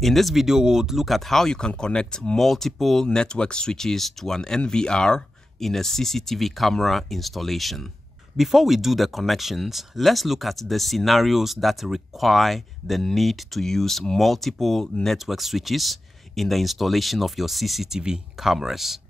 In this video, we'll look at how you can connect multiple network switches to an NVR in a CCTV camera installation. Before we do the connections, let's look at the scenarios that require the need to use multiple network switches in the installation of your CCTV cameras.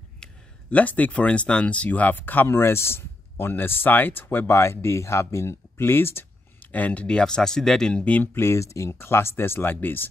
Let's take for instance, you have cameras on a site whereby they have been placed and they have succeeded in being placed in clusters like this.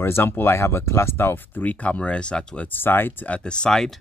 For example, I have a cluster of three cameras at a site at the side.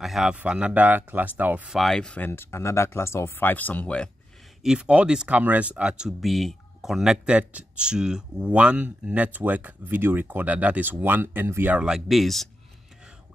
I have another cluster of five and another cluster of five somewhere. If all these cameras are to be connected to one network video recorder, that is one NVR like this,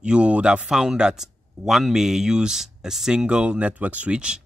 you would have found that one may use a single network switch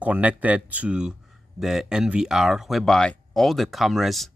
connected to the NVR, whereby all the cameras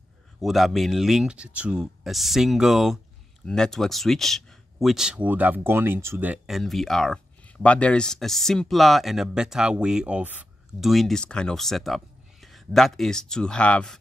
would have been linked to a single network switch, which would have gone into the NVR. But there is a simpler and a better way of doing this kind of setup. That is to have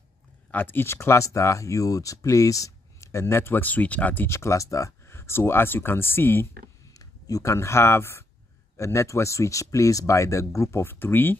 at each cluster, you would place a network switch at each cluster. So as you can see, you can have a network switch placed by the group of three.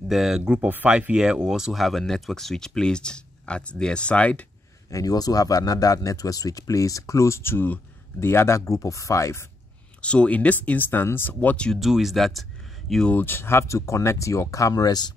The group of five here will also have a network switch placed at their side. And you also have another network switch placed close to the other group of five. So in this instance what you do is that you have to connect your cameras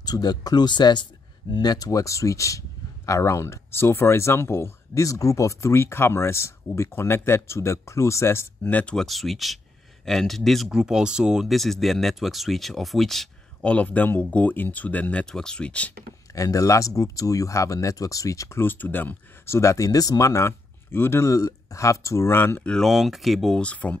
to the closest network switch around. So for example this group of three cameras will be connected to the closest network switch. And this group also this is their network switch of which all of them will go into the network switch and the last group two you have a network switch close to them. So that in this manner you wouldn't have to run long cables from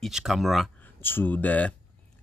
each camera to the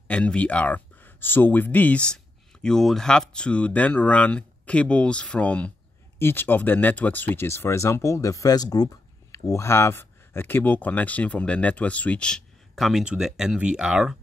NVR so with these you would have to then run cables from each of the network switches. For example the first group will have a cable connection from the network switch coming to the NVR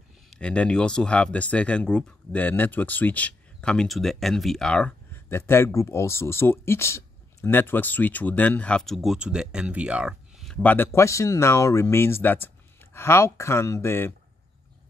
and then you also have the second group the network switch coming to the NVR the third group also. So each network switch will then have to go to the NVR. But the question now remains that how can the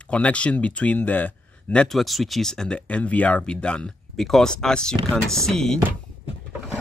connection between the network switches and the NVR be done? Because as you can see,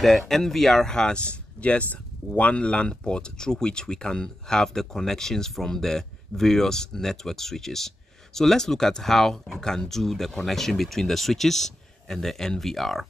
the NVR has just one LAN port through which we can have the connections from the various network switches. So let's look at how you can do the connection between the switches and the NVR.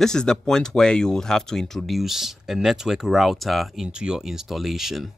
This is the point where you will have to introduce a network router into your installation.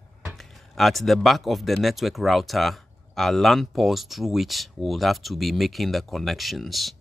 At the back of the network router are LAN ports through which we will have to be making the connections.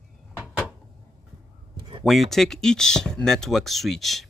When you take each network switch,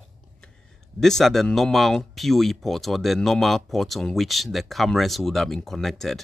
these are the normal PoE ports or the normal ports on which the cameras would have been connected.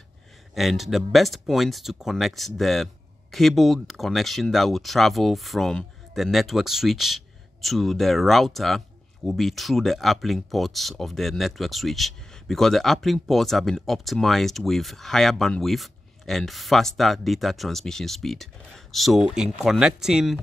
And the best point to connect the cable connection that will travel from the network switch to the router will be through the uplink ports of the network switch because the uplink ports have been optimized with higher bandwidth and faster data transmission speed. So in connecting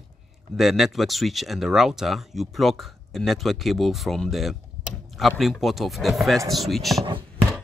the network switch and the router, you plug a network cable from the uplink port of the first switch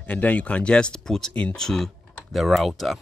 and then you can just put into the router.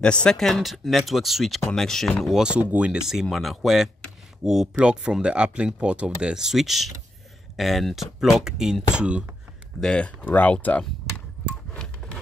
The second network switch connection will also go in the same manner where we'll plug from the uplink port of the switch and plug into the router.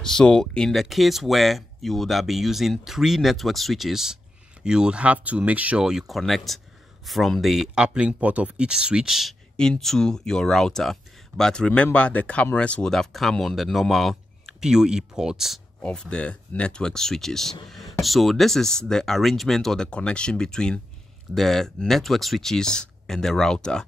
So in the case where you would have been using three network switches, you would have to make sure you connect from the uplink port of each switch into your router. But remember the cameras would have come on the normal PoE ports of the network switches. So this is the arrangement or the connection between the network switches and the router.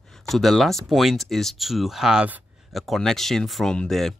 So the last point is to have a connection from the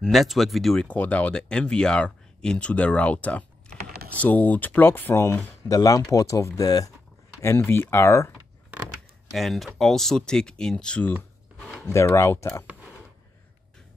network video recorder or the NVR into the router. So to plug from the LAN port of the NVR and also take into the router.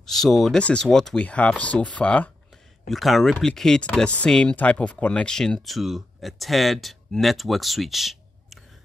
So this is what we have so far you can replicate the same type of connection to a third network switch.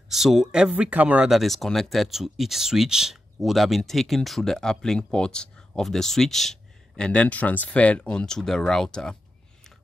So every camera that is connected to each switch would have been taken through the uplink port of the switch and then transferred onto the router.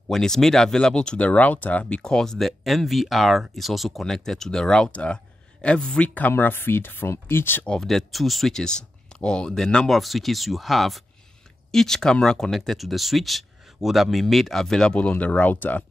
When it's made available to the router, because the NVR is also connected to the router, every camera feed from each of the two switches or the number of switches you have, each camera connected to the switch would have been made available on the router.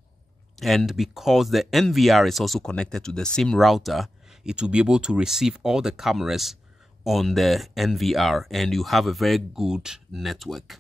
And because the NVR is also connected to the same router, it will be able to receive all the cameras on the NVR and you have a very good network.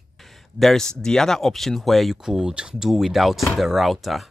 There's the other option where you could do without the router.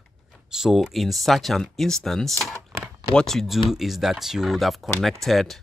So in such an instance, what you do is that you would have connected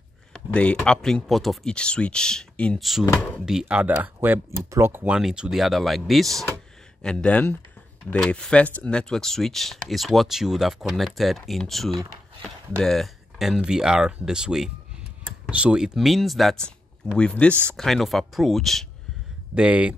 the uplink port of each switch into the other where you plug one into the other like this and then the first network switch is what you would have connected into the NVR this way so it means that with this kind of approach the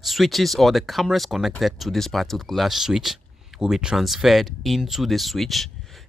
switches or the cameras connected to this particular switch will be transferred into the switch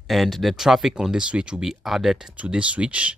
and the traffic on this switch will be added to this switch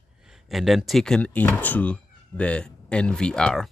and then taken into the NVR.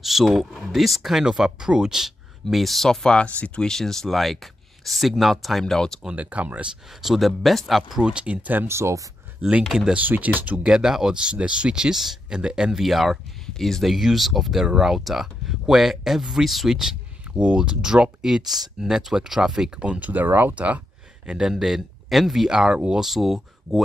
So this kind of approach may suffer situations like signal timed out on the cameras. So the best approach in terms of linking the switches together or the switches and the NVR is the use of the router where every switch will drop its network traffic onto the router and then the NVR will also go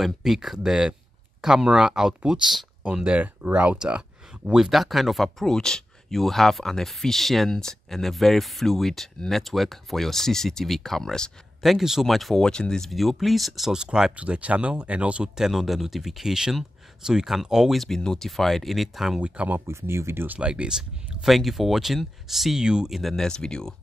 and pick the camera outputs on the router. With that kind of approach, you have an efficient and a very fluid network for your CCTV cameras. Thank you so much for watching this video. Please subscribe to the channel and also turn on the notification so you can always be notified anytime we come up with new videos like this. Thank you for watching. See you in the next video.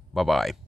Bye-bye.